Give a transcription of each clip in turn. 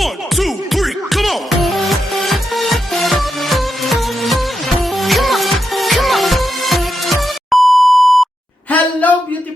One, two,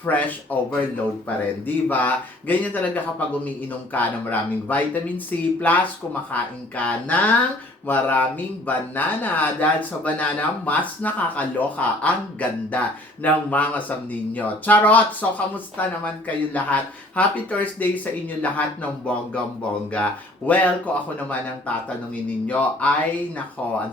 fresh overload pa rin, di ba? Ganyan talaga kapag umiinom ka ng maraming vitamin C plus kumakain ka ng maraming banana. Dahil sa banana, mas nakakaloka ang ganda ng mga sam ninyo. Charot! So, kamusta naman kayo lahat? Happy Thursday sa inyo lahat ng bonggang-bongga. Well, kung ako naman ang tatanungin ninyo, ay nako, ang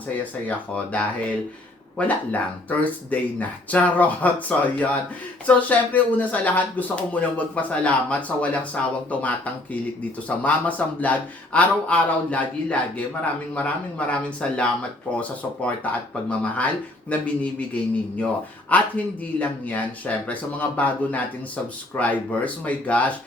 saya-saya ko dahil wala lang, Thursday na. Charot! So, yan. So, syempre, una sa lahat, gusto ko muna magpasalamat sa walang sawang tumatangkilik dito sa Mama Sam Vlog. Araw-araw, lagi-lagi. Maraming maraming maraming salamat po sa suporta at pagmamahal na binibigay ninyo. At hindi lang yan, syempre, sa mga bago nating subscribers, my gosh,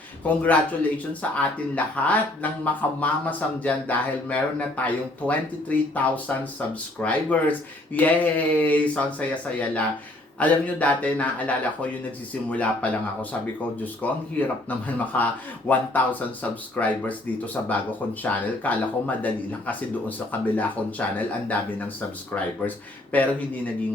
congratulations sa atin lahat ng makamamasam dyan dahil meron na tayong 23,000 subscribers. Yay! So, saya-saya lang. Alam nyo dati, naaalala ko yung nagsisimula pa lang ako. Sabi ko, Diyos ko, ang hirap naman maka 1,000 subscribers dito sa bago kong channel. Kala ko madali lang kasi doon sa kabila kong channel, ang dami ng subscribers. Pero hindi naging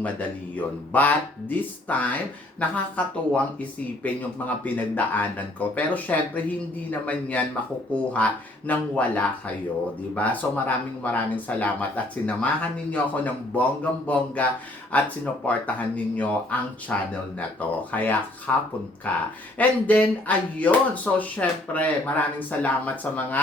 madali yon. But this time, nakakatuwang isipin yung mga pinagdaanan ko. Pero syempre, hindi naman yan makukuha nang wala kayo. ba So maraming maraming salamat at sinamahan ninyo ako ng bonggang-bongga at sinuportahan ninyo ang channel na to. Kaya kapon ka. And then, ayun. So, syempre, maraming salamat sa mga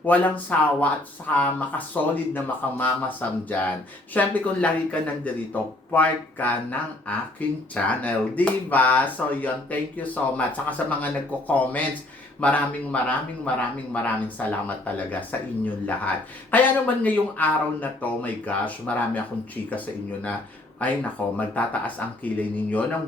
walang sawa at sa makasolid na makamamasam dyan. Syempre, kung lagi ka nandito, part ka ng aking channel. Diba? So, yun. Thank you so much. Saka sa mga nagko-comments, maraming maraming maraming maraming salamat talaga sa inyong lahat. Kaya naman ngayong araw na to, my gosh, marami akong chika sa inyo na ay nako, magtataas ang kilay ninyo ng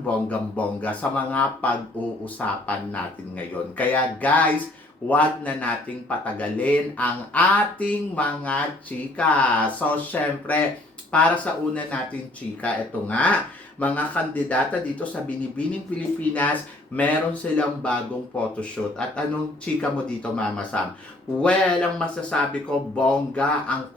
bonggang-bongga sa mga pag-uusapan natin ngayon. Kaya guys, wag na nating patagalin ang ating mga chika. So, syempre, para sa una natin chika, ito nga, mga kandidata dito sa Binibining Pilipinas, meron silang bagong photoshoot. At anong chika mo dito, Mama Sam? Well, ang masasabi ko, bongga ang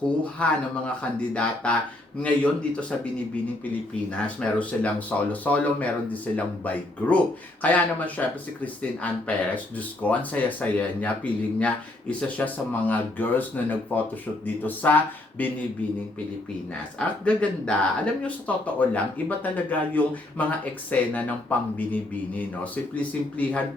kuha ng mga kandidata ngayon dito sa Binibining Pilipinas. Meron silang solo-solo, meron din silang by group. Kaya naman syempre si Christine Ann Perez, Diyos ko, ang saya-saya niya. Piling niya, isa siya sa mga girls na nag-photoshoot dito sa Binibining Pilipinas. At gaganda, alam niyo sa totoo lang, iba talaga yung mga eksena ng pambinibini, no? Simpli-simplihan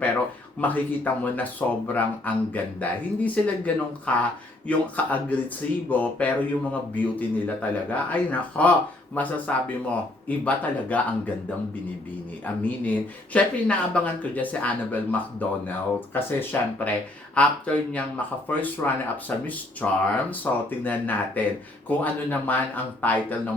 pero makikita mo na sobrang ang ganda. Hindi sila ganun ka yung ka-agresibo pero yung mga beauty nila talaga ay nako masasabi mo iba talaga ang gandang binibini. Aminin. Syempre inaabangan ko dyan si Annabelle McDonald kasi syempre after niyang maka first runner up sa Miss Charm so tingnan natin kung ano naman ang title na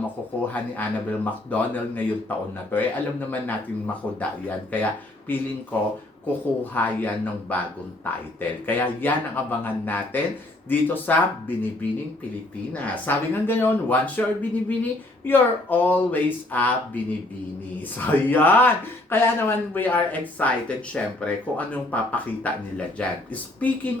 makukuha ni Annabelle McDonald ngayong taon na to. Eh alam naman natin makuda yan. Kaya feeling ko kukuha yan ng bagong title. Kaya yan ang abangan natin dito sa Binibining Pilipinas. Sabi nga ganon, once you're Binibini, you're always a Binibini. So yan! Kaya naman we are excited syempre kung anong papakita nila dyan. Speaking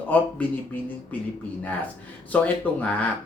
of Binibining Pilipinas, so eto nga,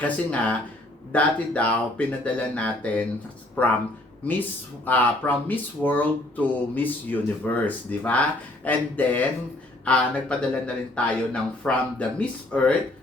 kasi nga, dati daw pinadala natin from Miss uh, from Miss World to Miss Universe, di ba? And then uh, nagpadala na rin tayo ng from the Miss Earth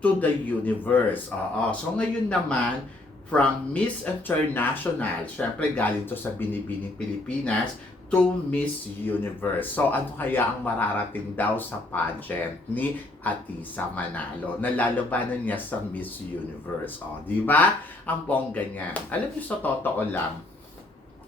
to the Universe. Oo. So ngayon naman from Miss International, syempre galing to sa Binibining Pilipinas to Miss Universe. So ano kaya ang mararating daw sa pageant ni Atisa Manalo? Nalalabanan niya sa Miss Universe. O, di ba? Ang bongga niya. Alam niyo sa totoo lang,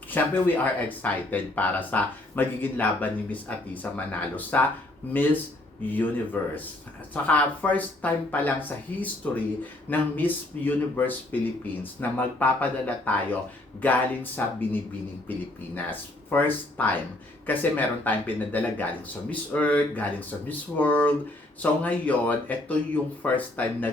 Siyempre, we are excited para sa magiging laban ni Miss Atisa Manalo sa Miss Universe. Saka first time pa lang sa history ng Miss Universe Philippines na magpapadala tayo galing sa Binibining Pilipinas. First time. Kasi meron tayong pinadala galing sa Miss Earth, galing sa Miss World. So ngayon, ito yung first time na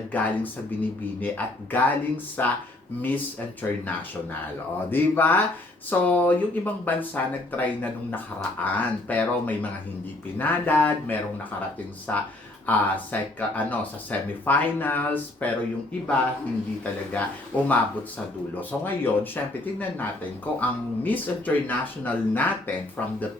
galing sa Binibini at galing sa Miss International. O, di ba? So, yung ibang bansa nag-try na nung nakaraan, pero may mga hindi pinalad, merong nakarating sa ah sec- ano sa semifinals pero yung iba hindi talaga umabot sa dulo. So ngayon, syempre tingnan natin kung ang Miss International natin from the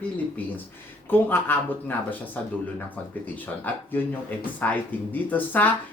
Philippines kung aabot nga ba siya sa dulo ng competition at yun yung exciting dito sa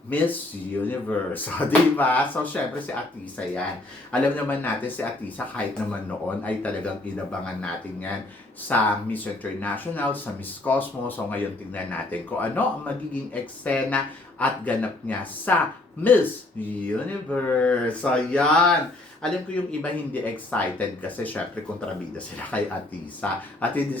Miss Universe. So, di ba? So, syempre si Atisa yan. Alam naman natin si Atisa kahit naman noon ay talagang inabangan natin yan sa Miss International, sa Miss Cosmos. So, ngayon tingnan natin kung ano ang magiging eksena at ganap niya sa Miss Universe. So, yan. Alam ko yung iba hindi excited kasi syempre kontrabida sila kay Atisa at hindi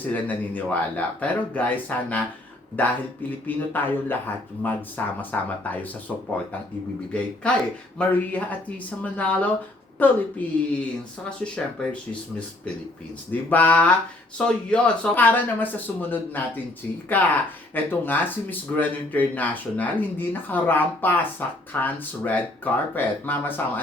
sila naniniwala. Pero guys, sana dahil Pilipino tayo lahat, magsama-sama tayo sa support ang ibibigay kay Maria Atisa Manalo, Philippines. So, kasi syempre, she's Miss Philippines, ba? So, yon So, para naman sa sumunod natin, chika. Ito nga, si Miss Grand International, hindi nakarampa sa Cannes Red Carpet. Mama Sama,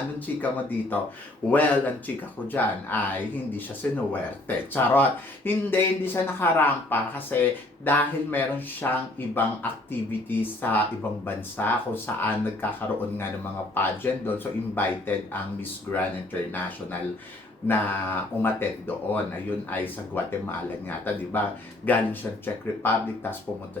anong chika mo dito? Well, ang chika ko dyan ay hindi siya sinuwerte. Charot. Hindi, hindi siya nakarampa kasi dahil meron siyang ibang activity sa ibang bansa kung saan nagkakaroon nga ng mga pageant doon. So, invited ang Miss Grand International na umattend doon. Ayun ay sa Guatemala yata, di ba? Galing siya Czech Republic, tapos pumunta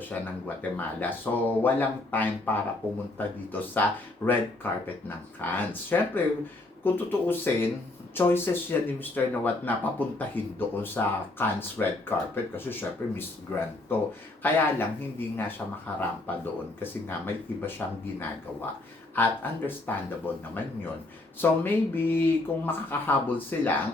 siya ng Guatemala. So, walang time para pumunta dito sa red carpet ng Cannes. Siyempre, kung tutuusin, choices yan ni Mr. Nawat na papuntahin doon sa Cannes red carpet kasi syempre Miss Grand to. Kaya lang, hindi nga siya makarampa doon kasi nga may iba siyang ginagawa. At understandable naman yon So maybe kung makakahabol sila,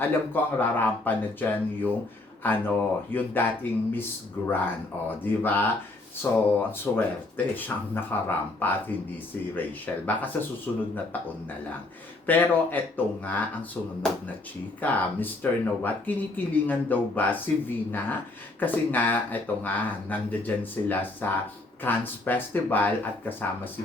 alam ko ang rarampa na dyan yung ano, yung dating Miss Grand, o, di ba? So, ang swerte siyang nakarampa at hindi si Rachel. Baka sa susunod na taon na lang. Pero eto nga ang sumunod na chika. Mr. Nawat, kinikilingan daw ba si Vina? Kasi nga, eto nga, nandiyan sila sa Cannes Festival at kasama si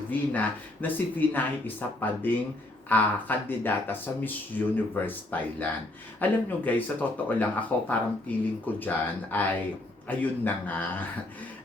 Vina na si Vina ay isa pa ding ah, kandidata sa Miss Universe Thailand. Alam nyo guys, sa totoo lang ako parang feeling ko dyan ay ayun na nga.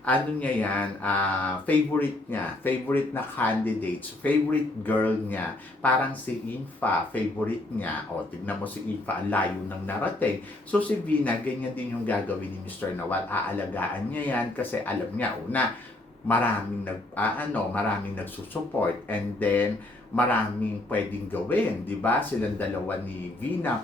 Ano niya yan, ah, favorite niya, favorite na candidates, favorite girl niya, parang si Infa, favorite niya. O, tignan mo si Infa, layo ng narating. So si Vina, ganyan din yung gagawin ni Mr. Nawat. Aalagaan niya yan kasi alam niya, una, maraming nag ah, ano, maraming nagsusupport and then maraming pwedeng gawin, 'di ba? Silang dalawa ni Vina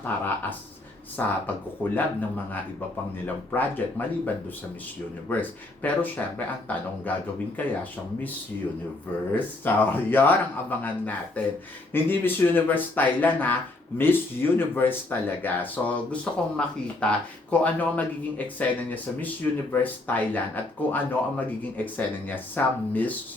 para as sa pagkukulab ng mga iba pang nilang project maliban do sa Miss Universe. Pero syempre, ang tanong, gagawin kaya siyang Miss Universe? So, yan ang abangan natin. Hindi Miss Universe Thailand ha, Miss Universe talaga. So, gusto kong makita kung ano ang magiging eksena niya sa Miss Universe Thailand at kung ano ang magiging eksena niya sa Miss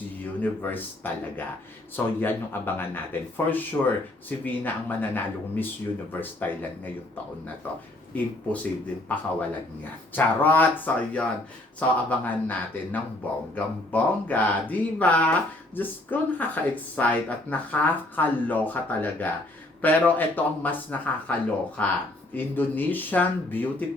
Universe talaga. So, yan yung abangan natin. For sure, si Vina ang mananalong Miss Universe Thailand ngayong taon na to. Imposible din pakawalan niya. Charot! So, yan. So, abangan natin ng bonggang-bongga. Di ba? Diyos ko, nakaka-excite at nakakaloka talaga. Pero ito ang mas nakakaloka. Indonesian beauty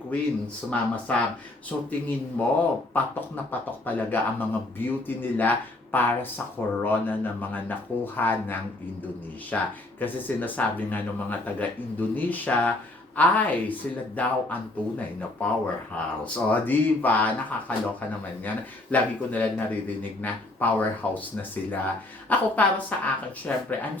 queen, sumama sa So tingin mo, patok na patok talaga ang mga beauty nila para sa corona ng mga nakuha ng Indonesia. Kasi sinasabi nga ng mga taga-Indonesia, ay sila daw ang tunay na powerhouse. O, di ba? Nakakaloka naman yan. Lagi ko nalang naririnig na powerhouse na sila. Ako para sa akin, syempre, I'm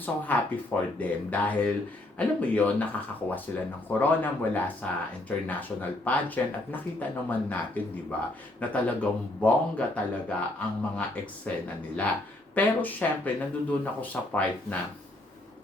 so happy for them dahil alam mo yon nakakakuha sila ng corona mula sa international pageant at nakita naman natin, di ba, na talagang bongga talaga ang mga eksena nila. Pero syempre, nandun ako sa part na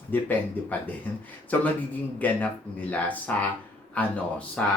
depende pa din. So magiging ganap nila sa ano sa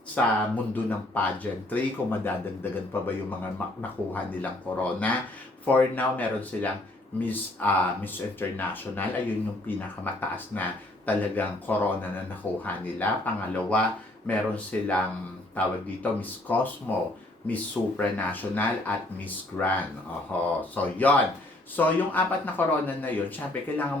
sa mundo ng pageantry, kung madadagdagan pa ba yung mga nakuha nilang corona. For now, meron silang Miss, ah, Miss International. Ayun yung pinakamataas na talagang corona na nakuha nila. Pangalawa, meron silang tawag dito, Miss Cosmo, Miss Supranational at Miss Grand. Oho. So, yon. So, yung apat na corona na yun, syempre, kailangan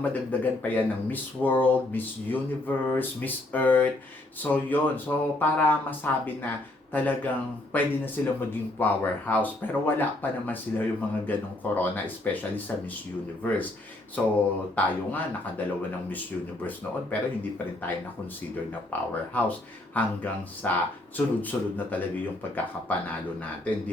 madagdagan pa yan ng Miss World, Miss Universe, Miss Earth. So, yon. So, para masabi na talagang pwede na sila maging powerhouse. Pero wala pa naman sila yung mga ganong corona, especially sa Miss Universe. So, tayo nga, nakadalawa ng Miss Universe noon, pero hindi pa rin tayo na-consider na powerhouse hanggang sa sunod-sunod na talaga yung pagkakapanalo natin, di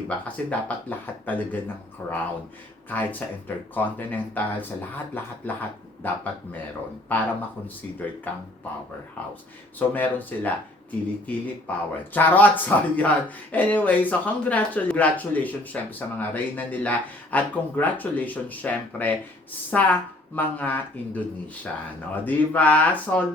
ba? Kasi dapat lahat talaga ng crown, kahit sa intercontinental, sa lahat-lahat-lahat dapat meron para ma-consider kang powerhouse. So, meron sila Kili-kili power. Charot! So, yan. Anyway, so congratulations, congratulations syempre sa mga reyna nila at congratulations syempre sa mga Indonesian. O, di ba? So,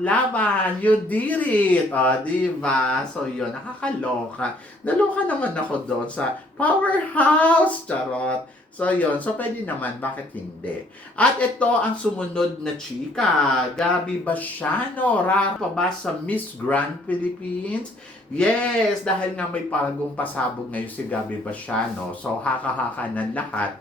laban! You did it! O, di ba? So, yun. Nakakaloka. Naloka naman ako doon sa powerhouse! Charot! So, yun. So, pwede naman. Bakit hindi? At ito ang sumunod na chika. Gabi Basiano. Rara pa ba sa Miss Grand Philippines? Yes! Dahil nga may bagong pasabog ngayon si Gabi Basiano. So, haka-haka ng lahat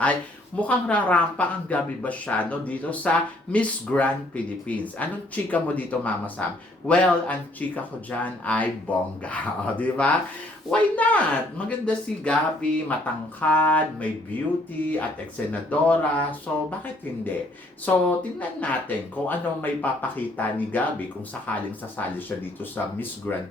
ay mukhang rarampa ang Gabi Basiano dito sa Miss Grand Philippines. Anong chika mo dito, Mama Sam? Well, ang chika ko dyan ay bongga. Di ba? Why not? Maganda si Gabi, matangkad, may beauty, at eksenadora. So, bakit hindi? So, tingnan natin kung ano may papakita ni Gabi kung sakaling sasali siya dito sa Miss Grand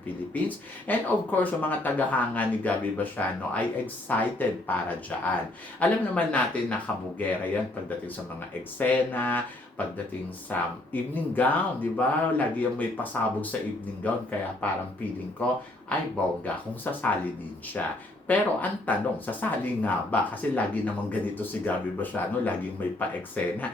Philippines. And of course, yung mga tagahanga ni Gabi Basiano ay excited para dyan. Alam naman natin na kabugera yan pagdating sa mga eksena, pagdating sa evening gown, di ba? Lagi yung may pasabog sa evening gown, kaya parang feeling ko, ay bongga kung sasali din siya. Pero ang tanong, sasali nga ba? Kasi lagi namang ganito si Gabi Basiano, laging may pa-eksena.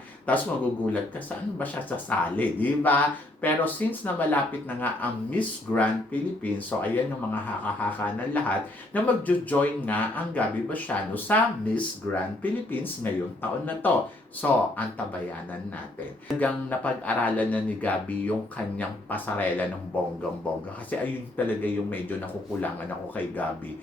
Tapos magugulat ka, saan ba siya sasali? Di ba? Pero since na malapit na nga ang Miss Grand Philippines, so ayan yung mga haka-haka ng lahat, na magjo-join nga ang Gabi Basiano sa Miss Grand Philippines ngayong taon na to. So, ang tabayanan natin. Hanggang napag-aralan na ni Gabi yung kanyang pasarela ng bonggang-bongga. Kasi ayun talaga yung medyo nakukulangan ako kay Gabi.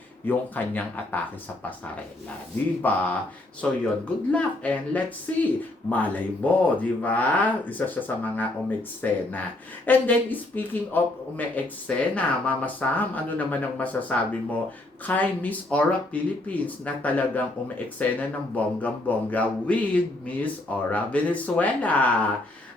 Yung kanyang atake sa pasarela. Di ba? So, yun. Good luck and let's see. Malay mo, di ba? Isa siya sa mga umeksena. And then, speaking of umeksena, Mama Sam, ano naman ang masasabi mo kay Miss Aura Philippines na talagang umeeksena ng bonggang-bongga with Miss Aura Venezuela.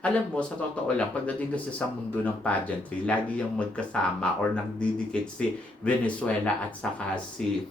Alam mo, sa totoo lang, pagdating kasi sa mundo ng pageantry, lagi yung magkasama or nagdidikit si Venezuela at saka si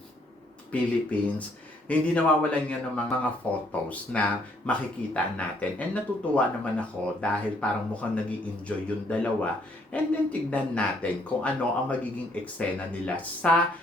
Philippines hindi nawawalan yan ng mga, photos na makikita natin. And natutuwa naman ako dahil parang mukhang nag enjoy yung dalawa. And then tignan natin kung ano ang magiging eksena nila sa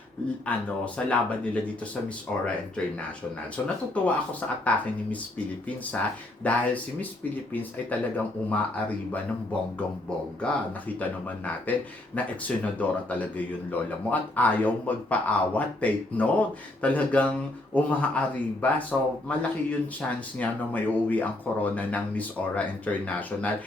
ano sa laban nila dito sa Miss Aura International. So natutuwa ako sa atake ni Miss Philippines ha dahil si Miss Philippines ay talagang umaariba ng bonggang-bongga. Nakita naman natin na eksenadora talaga yung lola mo at ayaw magpaawat. Take note. Talagang umaariba. So malaki yung chance niya na may uwi ang corona ng Miss Aura International.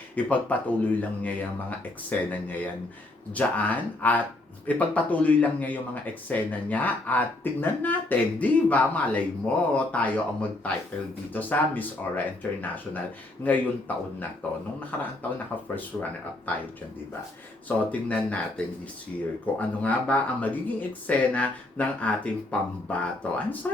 Ipagpatuloy lang niya yung mga eksena niya yan dyan at ipagpatuloy lang niya yung mga eksena niya at tignan natin, di ba? Malay mo, tayo ang mag-title dito sa Miss Aura International ngayon taon na to. Nung nakaraang taon, naka-first runner-up tayo dyan, di ba? So, tingnan natin this year kung ano nga ba ang magiging eksena ng ating pambato. I'm so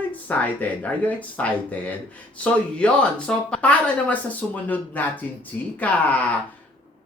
excited. Are you excited? So, yon So, para naman sa sumunod natin, chika,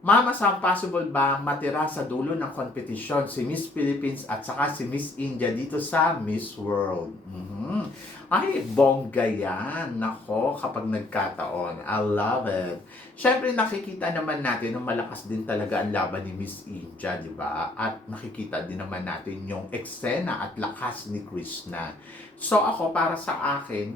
Mama, Sam, possible ba matira sa dulo ng kompetisyon si Miss Philippines at saka si Miss India dito sa Miss World? Mhm. Ay, bongga yan. Nako, kapag nagkataon. I love it. Siyempre, nakikita naman natin na malakas din talaga ang laban ni Miss India, di ba? At nakikita din naman natin yung eksena at lakas ni Krishna. So, ako, para sa akin,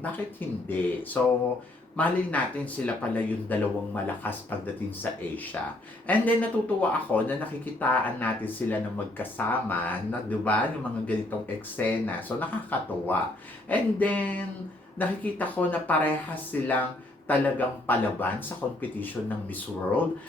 bakit hindi? So, malin natin sila pala yung dalawang malakas pagdating sa Asia. And then natutuwa ako na nakikitaan natin sila na magkasama, na 'di ba, yung mga ganitong eksena. So nakakatuwa. And then nakikita ko na parehas silang talagang palaban sa competition ng Miss World.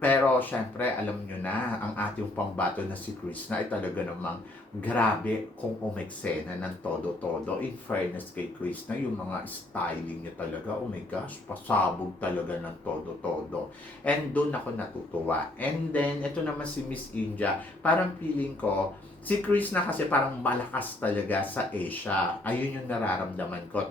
Pero syempre, alam nyo na, ang ating pangbato na si Chris na ay talaga namang grabe kung umeksena ng todo-todo. In fairness kay Chris na yung mga styling niya talaga, oh my gosh, pasabog talaga ng todo-todo. And doon ako natutuwa. And then, ito naman si Miss India, parang feeling ko, si Chris na kasi parang malakas talaga sa Asia. Ayun yung nararamdaman ko.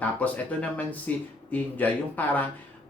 Tapos, ito naman si India, yung parang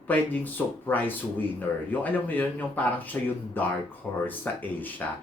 pwedeng surprise winner. Yung alam mo yun, yung parang siya yung dark horse sa Asia.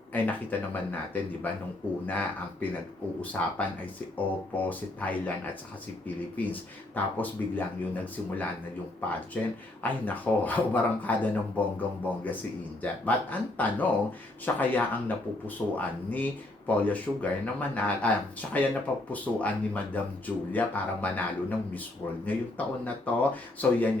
Ay nakita naman natin, di ba, nung una, ang pinag-uusapan ay si Oppo, si Thailand, at saka si Philippines. Tapos biglang yung nagsimula na yung pageant, ay nako, umarangkada ng bonggang-bongga si India. But ang tanong, siya kaya ang napupusuan ni Paula Sugar na manalo, ah, siya kaya napapusuan ni Madam Julia para manalo ng Miss World ngayong taon na to. So, yan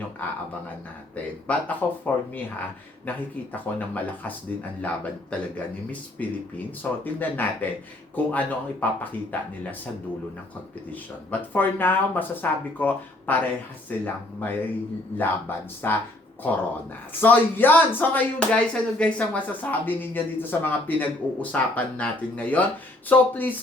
yung aabangan natin. But ako, for me ha, nakikita ko na malakas din ang laban talaga ni Miss Philippines. So, tingnan natin kung ano ang ipapakita nila sa dulo ng competition. But for now, masasabi ko, parehas silang may laban sa corona. So, yan! So, kayo guys, ano guys ang masasabi ninyo dito sa mga pinag-uusapan natin ngayon? So, please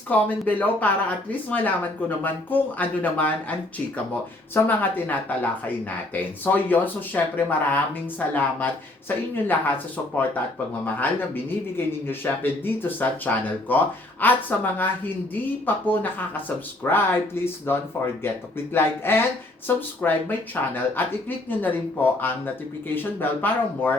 comment below para at least malaman ko naman kung ano naman ang chika mo sa mga tinatalakay natin. So, yon So, syempre, maraming salamat sa inyo lahat sa suporta at pagmamahal na binibigay ninyo syempre dito sa channel ko. At sa mga hindi pa po nakaka-subscribe, please don't forget to click like and subscribe my channel at i-click nyo na rin po ang notification bell para more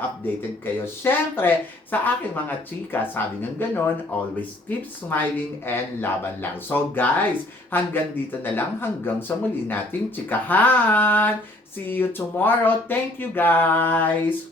updated kayo. Siyempre, sa aking mga chika, sabi ng ganon, always keep smiling and laban lang. So guys, hanggang dito na lang, hanggang sa muli nating chikahan. See you tomorrow. Thank you guys!